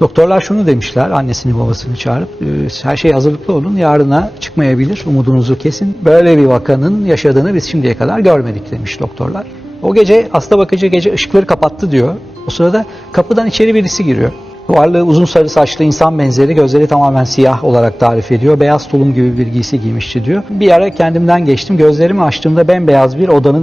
Doktorlar şunu demişler annesini babasını çağırıp e, her şey hazırlıklı olun yarına çıkmayabilir umudunuzu kesin. Böyle bir vakanın yaşadığını biz şimdiye kadar görmedik demiş doktorlar. O gece hasta bakıcı gece ışıkları kapattı diyor. O sırada kapıdan içeri birisi giriyor. Varlığı uzun sarı saçlı insan benzeri gözleri tamamen siyah olarak tarif ediyor. Beyaz tulum gibi bir giysi giymişti diyor. Bir ara kendimden geçtim. Gözlerimi açtığımda bembeyaz bir odanın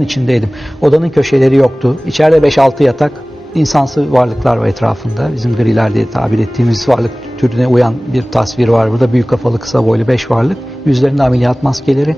içindeydim. Odanın köşeleri yoktu. İçeride 5-6 yatak insansı varlıklar var etrafında. Bizim griler diye tabir ettiğimiz varlık türüne uyan bir tasvir var burada. Büyük kafalı kısa boylu 5 varlık. Yüzlerinde ameliyat maskeleri.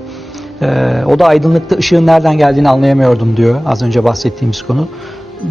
Ee, o da aydınlıkta ışığın nereden geldiğini anlayamıyordum diyor. Az önce bahsettiğimiz konu.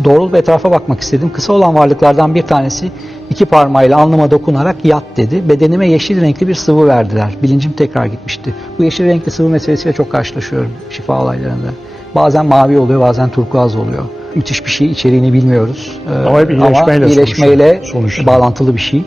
Doğrulup etrafa bakmak istedim. Kısa olan varlıklardan bir tanesi iki parmağıyla alnıma dokunarak yat dedi. Bedenime yeşil renkli bir sıvı verdiler. Bilincim tekrar gitmişti. Bu yeşil renkli sıvı meselesiyle çok karşılaşıyorum şifa olaylarında. Bazen mavi oluyor, bazen turkuaz oluyor. Müthiş bir şey, içeriğini bilmiyoruz. Ee, Ama hep iyileşmeyle iyileşmeyle sonuçlı- sonuçlu. bağlantılı bir şey.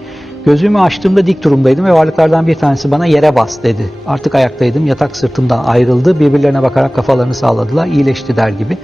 Gözümü açtığımda dik durumdaydım ve varlıklardan bir tanesi bana yere bas dedi. Artık ayaktaydım. Yatak sırtımdan ayrıldı. Birbirlerine bakarak kafalarını sağladılar. İyileşti der gibi.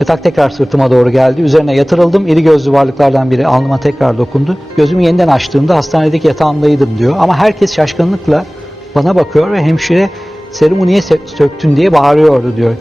Yatak tekrar sırtıma doğru geldi. Üzerine yatırıldım. İri gözlü varlıklardan biri alnıma tekrar dokundu. Gözümü yeniden açtığımda hastanedeki yatağımdaydım diyor. Ama herkes şaşkınlıkla bana bakıyor ve hemşire serumu niye sö- söktün diye bağırıyordu diyor.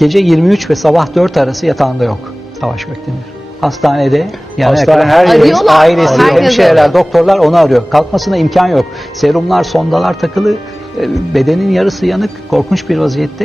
Gece 23 ve sabah 4 arası yatağında yok Savaş Bekdemir. Hastanede yani Hastane her yeri- Arıyorlar. ailesi, Herkes hemşireler, arıyor. doktorlar onu arıyor. Kalkmasına imkan yok. Serumlar, sondalar takılı, e, bedenin yarısı yanık, korkunç bir vaziyette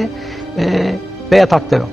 e, ve yatakta yok.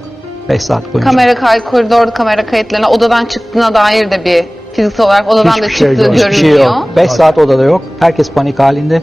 5 saat boyunca. Kamera kayıt, koridorda kamera kayıtlarına odadan çıktığına dair de bir fiziksel olarak odadan Hiçbir da şey çıktığı görmedim. Hiçbir şey görülüyor. yok. 5 saat odada yok. Herkes panik halinde.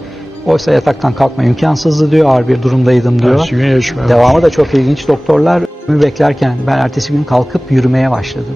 Oysa yataktan kalkma imkansızdı diyor. Ağır bir durumdaydım diyor. Gün Devamı da çok ilginç. Doktorlar beklerken ben ertesi gün kalkıp yürümeye başladım.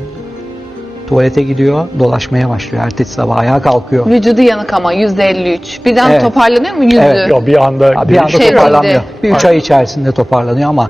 Tuvalete gidiyor, dolaşmaya başlıyor. Ertesi sabah ayağa kalkıyor. Vücudu yanık ama %53. Birden Evet. toparlanıyor mu yüzü? Evet. Ya bir anda Ha, Bir anda. Şey toparlanmıyor. oldu. Bir üç ay içerisinde toparlanıyor ama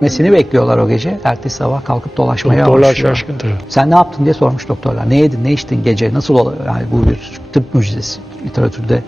mesini bekliyorlar o gece. Ertesi sabah kalkıp dolaşmaya Doktorlar başlıyor. şaşkın tabii. Sen ne yaptın diye sormuş doktorlar. Ne yedin, ne içtin gece, nasıl ol yani bu bir tıp mucizesi. Literatürde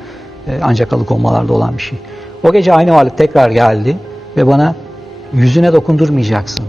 ancak alıkonmalarda olan bir şey. O gece aynı varlık tekrar geldi ve bana yüzüne dokundurmayacaksın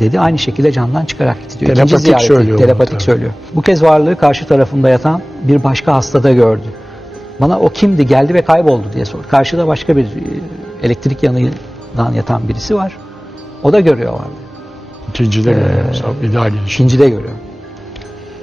dedi. Aynı şekilde candan çıkarak gitti diyor. Telepatik ziyareti, söylüyor Telepatik söylüyor. Bu kez varlığı karşı tarafında yatan bir başka hastada gördü. Bana o kimdi geldi ve kayboldu diye sordu. Karşıda başka bir e, elektrik yanından yatan birisi var. O da görüyor varlığı. İkinci de Ee. Mesela bir daha geniş. İkincide görüyor.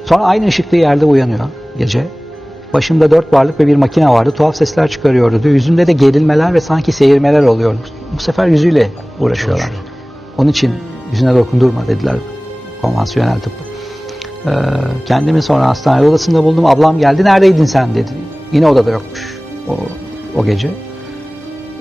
Sonra aynı ışıklı yerde uyanıyor gece. Başımda dört varlık ve bir makine vardı. Tuhaf sesler çıkarıyordu diyor. Yüzünde de gerilmeler ve sanki seyirmeler oluyordu. Bu sefer yüzüyle uğraşıyorlar. Uğraşıyor. Onun için yüzüne dokundurma dediler konvansiyonel tıp. Ee, kendimi sonra hastane odasında buldum. Ablam geldi. Neredeydin sen dedi. Yine odada yokmuş o, o gece.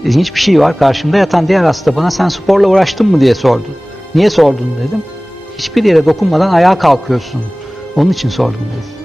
İlginç bir şey var. Karşımda yatan diğer hasta bana sen sporla uğraştın mı diye sordu. Niye sordun dedim. Hiçbir yere dokunmadan ayağa kalkıyorsun. Onun için sordum dedi.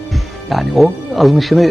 Yani o alınışını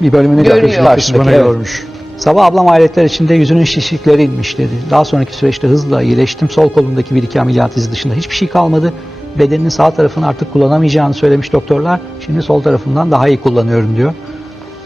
bir bölümünü görmüş. Kısmını karşımdaki, evet. görmüş. Sabah ablam aletler içinde yüzünün şişlikleri inmiş dedi. Daha sonraki süreçte hızla iyileştim. Sol kolumdaki bir iki ameliyat izi dışında hiçbir şey kalmadı. Bedeninin sağ tarafını artık kullanamayacağını söylemiş doktorlar. Şimdi sol tarafından daha iyi kullanıyorum diyor.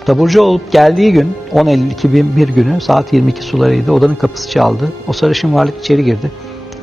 Taburcu olup geldiği gün 10 Eylül 2001 günü saat 22 sularıydı. Odanın kapısı çaldı. O sarışın varlık içeri girdi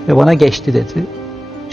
ve bana geçti dedi.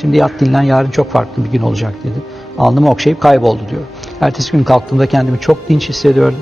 Şimdi yat dinlen yarın çok farklı bir gün olacak dedi. Alnımı okşayıp kayboldu diyor. Ertesi gün kalktığımda kendimi çok dinç hissediyordum.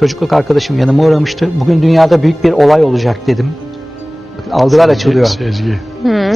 Çocukluk arkadaşım yanıma uğramıştı. Bugün dünyada büyük bir olay olacak dedim. Bakın Algılar açılıyor. Sezgi.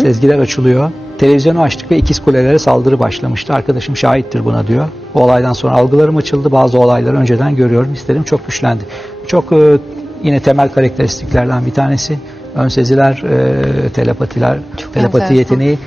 Sezgiler açılıyor. Televizyonu açtık ve ikiz kulelere saldırı başlamıştı. Arkadaşım şahittir buna diyor. O olaydan sonra algılarım açıldı. Bazı olayları önceden görüyorum. Hislerim çok güçlendi. Çok e, yine temel karakteristiklerden bir tanesi. Ön seziler, e, telepatiler, Çok telepati enteresan. yeteneği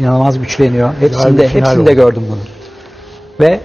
inanılmaz güçleniyor. Hepsinde, hepsinde oldu. gördüm bunu. Ve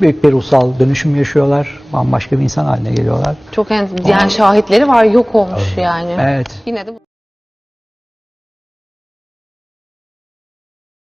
büyük bir ruhsal dönüşüm yaşıyorlar. Bambaşka bir insan haline geliyorlar. Çok en, yani şahitleri var yok olmuş yani. Evet. Yine de